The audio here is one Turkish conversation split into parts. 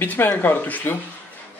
Bitmeyen kartuşlu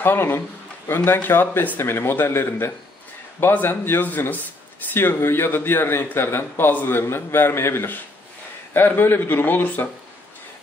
Canon'un önden kağıt beslemeli modellerinde bazen yazıcınız siyahı ya da diğer renklerden bazılarını vermeyebilir. Eğer böyle bir durum olursa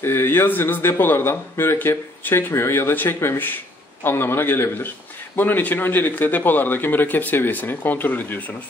e, yazıcınız depolardan mürekkep çekmiyor ya da çekmemiş anlamına gelebilir. Bunun için öncelikle depolardaki mürekkep seviyesini kontrol ediyorsunuz.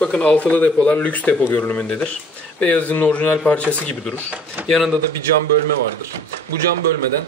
Bakın altılı depolar lüks depo görünümündedir. Ve yazıcının orijinal parçası gibi durur. Yanında da bir cam bölme vardır. Bu cam bölmeden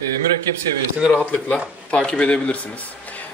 e, mürekkep seviyesini rahatlıkla takip edebilirsiniz.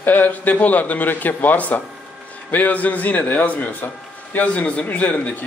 Eğer depolarda mürekkep varsa ve yazınız yine de yazmıyorsa yazınızın üzerindeki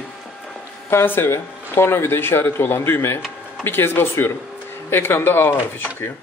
pense ve tornavida işareti olan düğmeye bir kez basıyorum. Ekranda A harfi çıkıyor.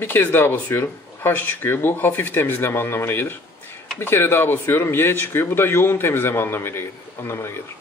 Bir kez daha basıyorum. H çıkıyor. Bu hafif temizleme anlamına gelir. Bir kere daha basıyorum. Y çıkıyor. Bu da yoğun temizleme anlamına gelir. Anlamına gelir.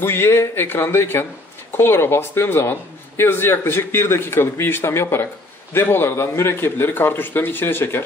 Bu Y ekrandayken Color'a bastığım zaman yazıcı yaklaşık 1 dakikalık bir işlem yaparak depolardan mürekkepleri kartuşların içine çeker.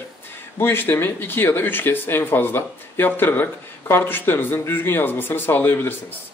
Bu işlemi 2 ya da 3 kez en fazla yaptırarak kartuşlarınızın düzgün yazmasını sağlayabilirsiniz.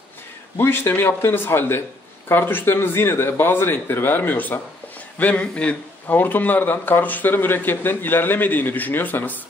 Bu işlemi yaptığınız halde kartuşlarınız yine de bazı renkleri vermiyorsa ve e, hortumlardan kartuşların mürekkeplerin ilerlemediğini düşünüyorsanız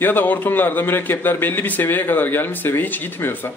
ya da hortumlarda mürekkepler belli bir seviyeye kadar gelmişse ve hiç gitmiyorsa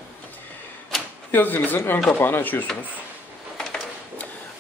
yazıcınızın ön kapağını açıyorsunuz.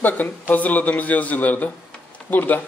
Bakın hazırladığımız yazıcılarda burada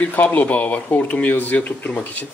bir kablo bağı var hortumu yazıcıya tutturmak için.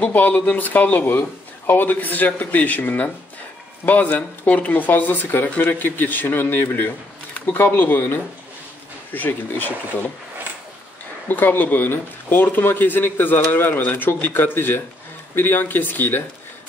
Bu bağladığımız kablo bağı havadaki sıcaklık değişiminden bazen hortumu fazla sıkarak mürekkep geçişini önleyebiliyor. Bu kablo bağını şu şekilde ışık tutalım. Bu kablo bağını hortuma kesinlikle zarar vermeden çok dikkatlice bir yan keskiyle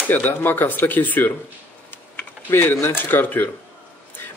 ya da makasla kesiyorum ve yerinden çıkartıyorum.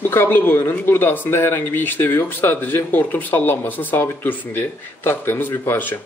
Bu kablo bağının burada aslında herhangi bir işlevi yok. Sadece hortum sallanmasın, sabit dursun diye taktığımız bir parça.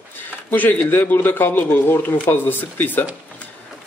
Bu şekilde burada kablo bağı hortumu fazla sıktıysa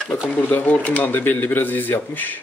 bakın burada hortumdan da belli biraz iz yapmış.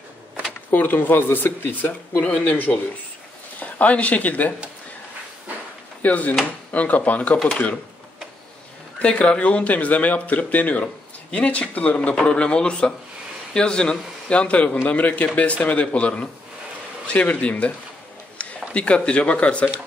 Hortumu fazla sıktıysa bunu önlemiş oluyoruz. Aynı şekilde yazıcının ön kapağını kapatıyorum. Tekrar yoğun temizleme yaptırıp deniyorum. Yine çıktılarımda problem olursa yazıcının yan tarafında mürekkep besleme depolarını çevirdiğimde dikkatlice bakarsak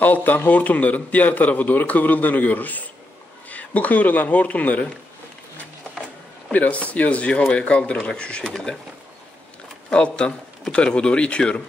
alttan hortumların diğer tarafa doğru kıvrıldığını görürüz. Bu kıvrılan hortumları biraz yazıcıyı havaya kaldırarak şu şekilde alttan bu tarafa doğru itiyorum.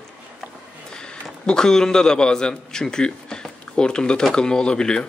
Bu kıvrımda da bazen çünkü hortumda takılma olabiliyor.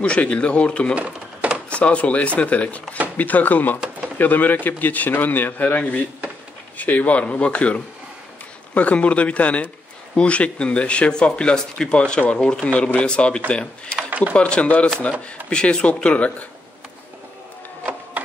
Bu şekilde hortumu sağa sola esneterek bir takılma ya da mürekkep geçişini önleyen herhangi bir şey var mı bakıyorum. Bakın burada bir tane U şeklinde şeffaf plastik bir parça var. Hortumları buraya sabitleyen. Bu parçanın da arasına bir şey sokturarak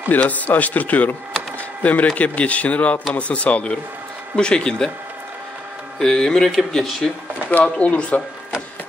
biraz açtırtıyorum. Ve mürekkep geçişini rahatlamasını sağlıyorum. Bu şekilde e, mürekkep geçişi rahat olursa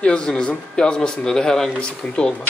yazınızın yazmasında da herhangi bir sıkıntı olmaz.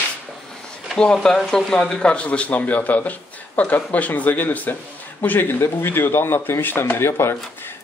Bu hata çok nadir karşılaşılan bir hatadır. Fakat başınıza gelirse bu şekilde bu videoda anlattığım işlemleri yaparak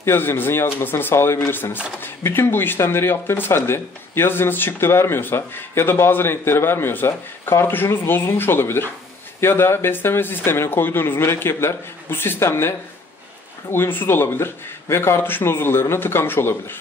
yazıcınızın yazmasını sağlayabilirsiniz. Bütün bu işlemleri yaptığınız halde yazıcınız çıktı vermiyorsa ya da bazı renkleri vermiyorsa kartuşunuz bozulmuş olabilir. Ya da besleme sistemine koyduğunuz mürekkepler bu sistemle uyumsuz olabilir ve kartuş nozullarını tıkamış olabilir.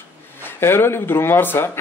Eğer öyle bir durum varsa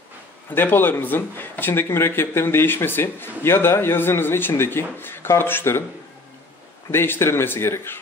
depolarınızın içindeki mürekkeplerin değişmesi ya da yazınızın içindeki kartuşların değiştirilmesi gerekir.